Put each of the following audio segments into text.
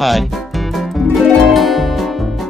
Hi.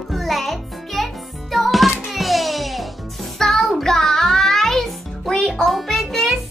Let's get started. So guys, we open this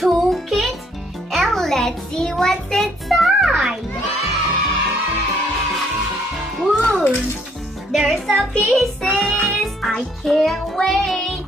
toolkit and let's see what's inside. Ooh, there's some pieces. I can't wait.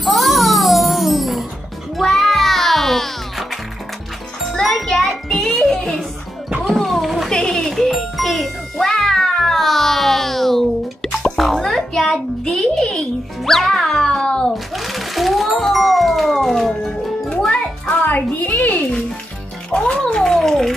oh, wow. Look at this. Ooh, wow. Look at these. Wow. Whoa. What are these? Oh.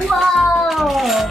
Wow.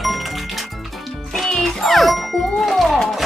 These are cool.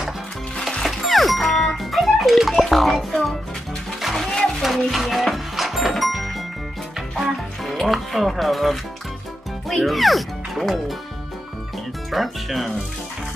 Uh, I don't need this pencil. I'm here. We also have a wait. cool instructions.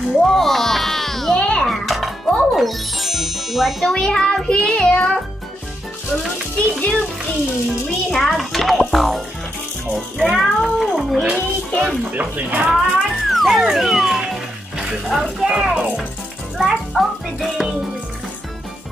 Whoa! Yeah! Oh! What do we have here? Oopsie doopsie! We have this! Okay. Now we can Building it. start building! Building Okay. Let's open these!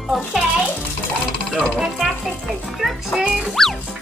Okay? Let's So, check out the instructions!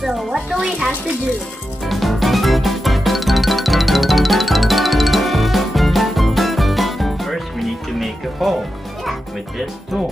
So what do we have to do? First, we need to make a hole Yeah, with this tool.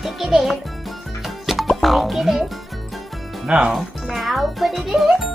stick it in. Stick it in. Now, Now put it in.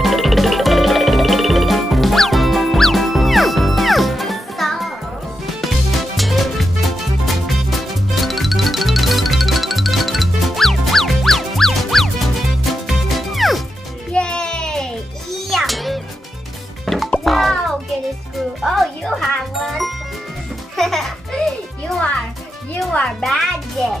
Magic.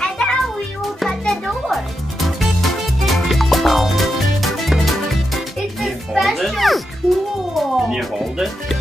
And now we will cut the door. It's a you hold it? special tool. can you hold it?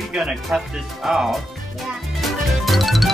We're gonna cut this out. Yeah.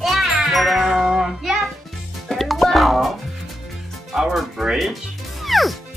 Yeah. Ta-da! Yep. Now, our bridge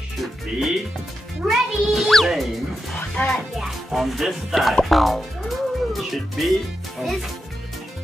should be Ready. the same Uh, yeah. on this side. Ooh. It should be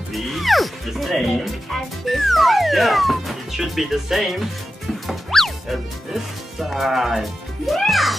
be the same. as this. Yeah, it should be the same as this side. Yeah.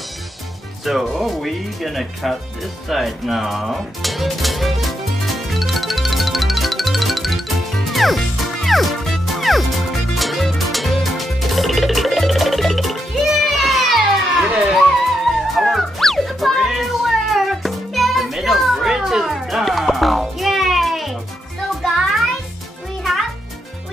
So we're gonna cut this side now.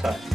Side.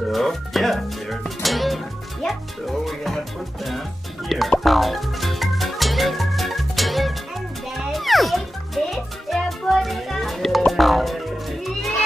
So yeah, there's. Yep. So we're gonna put them here. And then take this and put it up. Yay. Yay!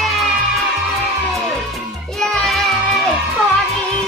Yay! Party!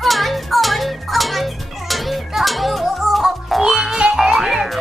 On, on, on, on. Oh, yeah!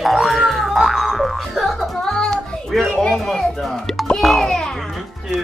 We are almost done. Yeah! We need to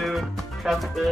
cut the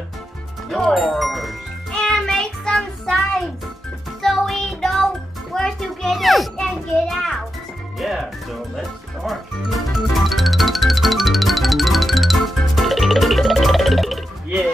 doors. And make some signs so we know where to get in and get out. Yeah, so let's start. Yeah,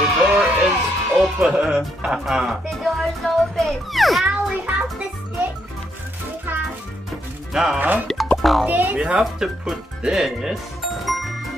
the door is open. The door is open. Now we have the stick. We have now this. we have to put this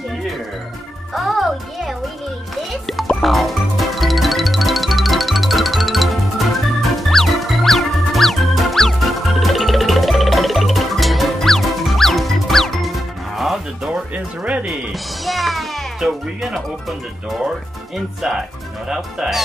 here. Oh yeah, we need this. Now the door is ready. Yeah. So we're gonna open the door inside, not outside.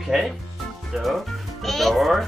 Okay? So the It's- door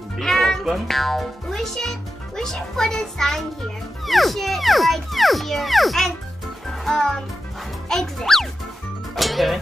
will be Um, open. we should we should put a sign here. We should write here and um exit. Okay.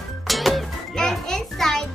Yeah. And inside.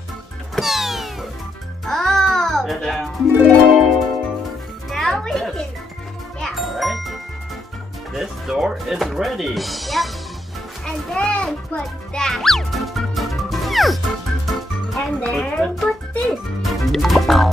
Oh. Ta-da. Now we Yes. can. Yeah. Alright. This door is ready. Yep. And then put that. And then put this. Oh.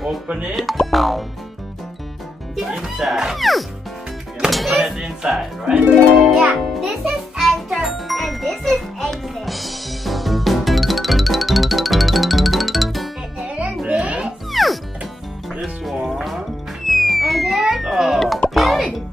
Gonna open it inside. We're gonna open it inside, right? Yeah. This is enter and this is exit. And then Then- this. This one. And then Oh.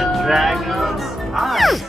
The dragon's ah. eyes.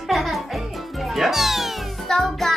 Yeah? So guys,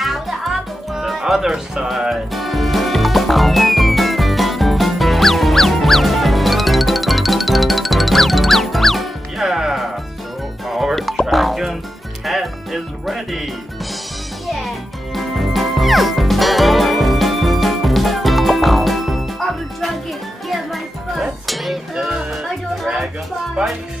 dragon spikes. spikes.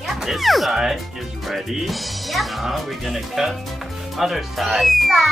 Yep. This side is ready. Yep. Now we're gonna cut other side. Pizza.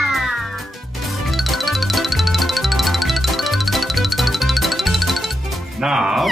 Now,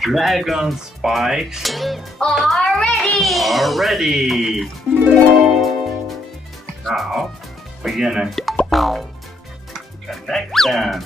dragon spikes Already. are ready. Now, we're gonna connect them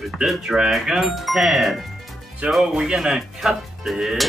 with the dragon head. So we're gonna cut this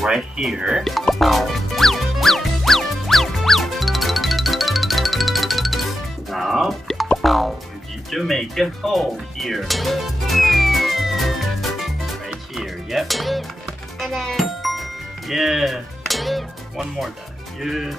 right here. Now, you need to make a hole here. Right here, yep. Yeah. One more time. Yeah.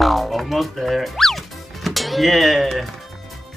Almost there. Yeah.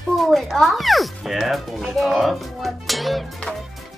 pull it off. Yeah, pull it off.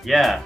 Yeah.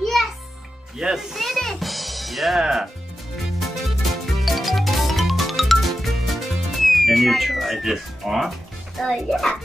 Yes, we Yes. did it. Yeah. Can you try this on? Uh, yeah.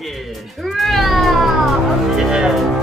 Yeah. Yeah.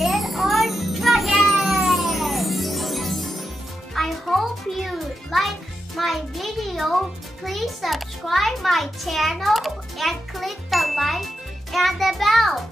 And then our. I hope you like my video. Please subscribe my channel and click the like and the bell.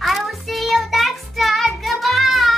I will see you next time. Goodbye.